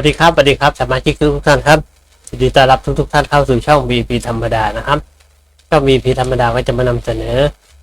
วัสดีครับสวัสดีครับสมาชิกทุกท่านครับยินดีต้อนรับทุกทุกท่านเข้าสู่ช่อง BP ธรรมดานะครับช่อง BP ธรรมดาก็จะมานำเสนอ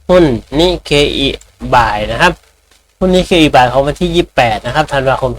หุ้นนิเคอีบ่ายนะครับหุ้นนิเคอีบ่ายของวันที่ 28 นะครับธันวาคม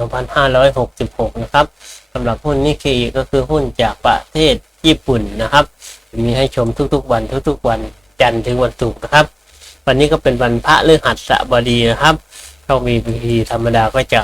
2566 นะครับสำหรับหุ้นนิเคอีก็คือหุ้นจากประเทศญี่ปุ่นนะครับ มีให้ชมทุกๆวันทุกๆวันจันทร์ถึงวันศุกร์นะครับ วันนี้ก็เป็นวันพระฤหัสบดีนะครับช่อง BP ธรรมดาก็จะ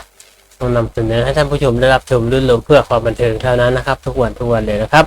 ต้องนำเสนอให้ท่านผู้ชมได้รับชมรื่นรมเพื่อความบันเทิงเท่านั้นนะครับ ทุกวันทุกวันเลยนะครับ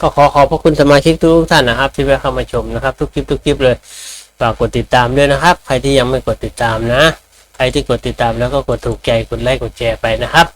ก็ขอขอบพระคุณสมาชิกทุกท่านนะครับ ที่แวะเข้ามาชมนะครับ ทุกคลิปทุกคลิปเลยฝากกดติดตามด้วยนะครับ ใครที่ยังไม่กดติดตามนะ ใครที่กดติดตามแล้วก็กดถูกใจกดไลค์กดแชร์ไปนะครับ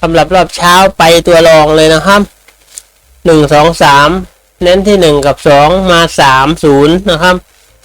สำหรับรอบเช้าไปตัวรองเลยนะครับหนึ่งสองสามเน้นที่หนึ่งกับสองมาสามศูนย์นะครับ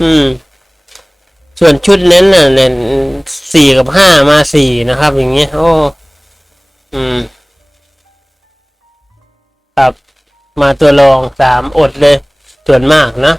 อืม ส่วนชุดเน้นน่ะเน้นสี่กับห้ามาสี่นะครับ อย่างเงี้ยโอ้ อืม ครับมาตัวรองสามอดเลยส่วนมากนะ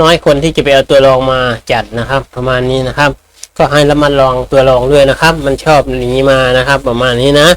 น้อยคนที่จะไปเอาตัวรองมาจัดนะครับ ประมาณนี้นะครับ ก็ให้ระมัดระวังตัวรองด้วยนะครับ มันชอบหนีมานะครับ ประมาณนี้นะ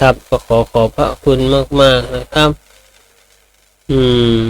ครับก็ขอขอบพระคุณมาก ๆ นะครับ อืม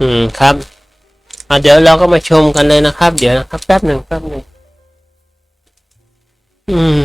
อืมครับอะเดี๋ยวเราก็มาชมกันเลยนะครับ เดี๋ยวนะครับแป๊บหนึ่งแป๊บหนึ่ง อืม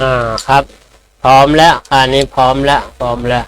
อ่าครับ พร้อมแล้วอันนี้พร้อมแล้ว พร้อมแล้ว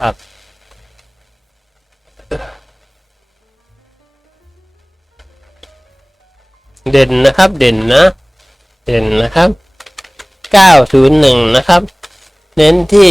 ครับ เด่นนะครับ เด่นนะ เด่นนะครับ 901 นะครับ เน้นที่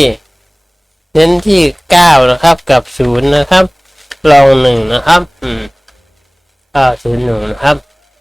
เน้นที่ 9 นะครับ กับ 0 นะครับ ลอง 1 นะครับ อืม901 นะครับ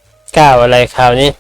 9 อะไรคราวนี้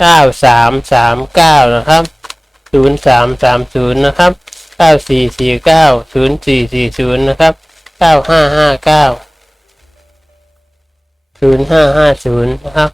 9339 นะครับ 0330 นะครับ 9449 0440 นะครับ 9559 ศูนย์ห้าห้าศูนย์นะครับ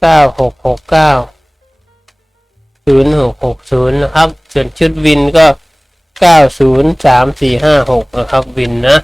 เก้าหกหกเก้าศูนย์หกหกศูนย์นะครับ ส่วนชุดวินก็เก้าศูนย์สามสี่ห้าหกนะครับวินนะ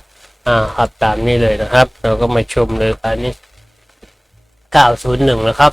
อ่าครับตามนี้เลยนะครับ เราก็มาชมเลยอันนี้เก้าศูนย์หนึ่งนะครับ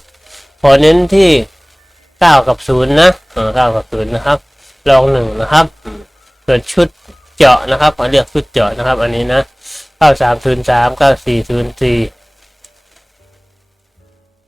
พอเน้นที่เก้ากับศูนย์นะอ่าเก้ากับศูนย์นะครับ ลองหนึ่งนะครับส่วนชุดเจาะนะครับขาเรียกชุดเจาะนะครับ อันนี้นะเก้าสามศูนย์สามเก้าสี่ศูนย์สี่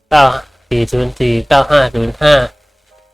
เก้าสี่ศูนย์สี่เก้าห้าศูนย์ห้า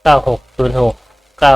เก้าหกศูนย์หกเก้า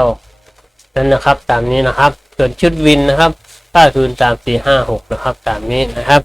นั่นนะครับ ตามนี้นะครับ ส่วนชุดวินนะครับเก้าศูนย์สามสี่ห้าหกนะครับ ตามนี้นะครับ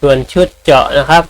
ส่วนชุดเจาะนะครับ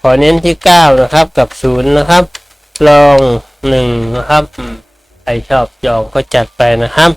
ขอเน้นที่เก้านะครับกับศูนย์นะครับลองหนึ่งนะครับอืมใครชอบจองก็จัดไปนะครับ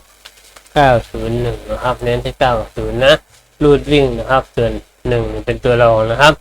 เก้าศูนย์หนึ่งนะครับ เน้นที่เก้ากับศูนย์นะรูดวิ่งนะครับ ส่วนหนึ่งเป็นตัวรองนะครับ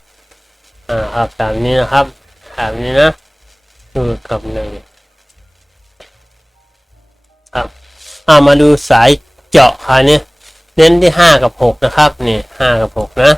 อ่าครับตามนี้นะครับ ตามนี้นะดูกับหนึ่งครับเอามาดูสายเจาะคราวนี้เน้นที่ห้ากับหกนะครับนี่ห้ากับหกนะ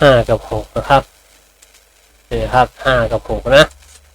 ห้ากับหกนะครับนี่ครับห้ากับหกนะ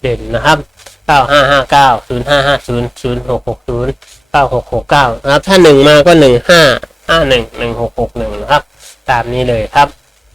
เด่นนะครับเก้าห้าห้าเก้าศูนย์ห้าห้าศูนย์ศูนย์หกหกศูนย์เก้าหกหกเก้านะครับ ถ้าหนึ่งมาก็หนึ่งห้าห้าหนึ่งหนึ่งหกหกหนึ่งนะครับ ตามนี้เลยครับ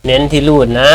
เน้นที่รูดนะ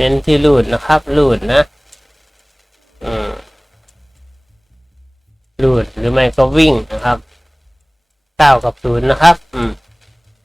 เออเน้นที่รูดนะครับรูดนะอืมรูดหรือไม่ก็วิ่งนะครับเก้ากับศูนย์นะครับ อืม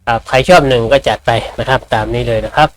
ครับใครชอบหนึ่งก็จัดไปนะครับ ตามนี้เลยนะครับ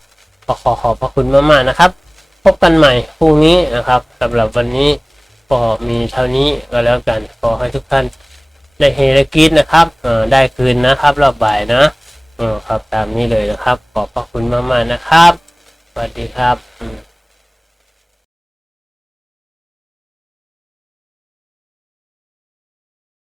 ก็ขอขอบพระคุณมากๆนะครับ พบกันใหม่พรุ่งนี้นะครับสำหรับวันนี้ก็มีเท่านี้ก็แล้วกันขอให้ทุกท่านได้เฮลกรีดนะครับเออได้คืนนะครับรอบบ่ายนะเออครับตามนี้เลยนะครับ ขอบพระคุณมากๆนะครับ วัสดีครับ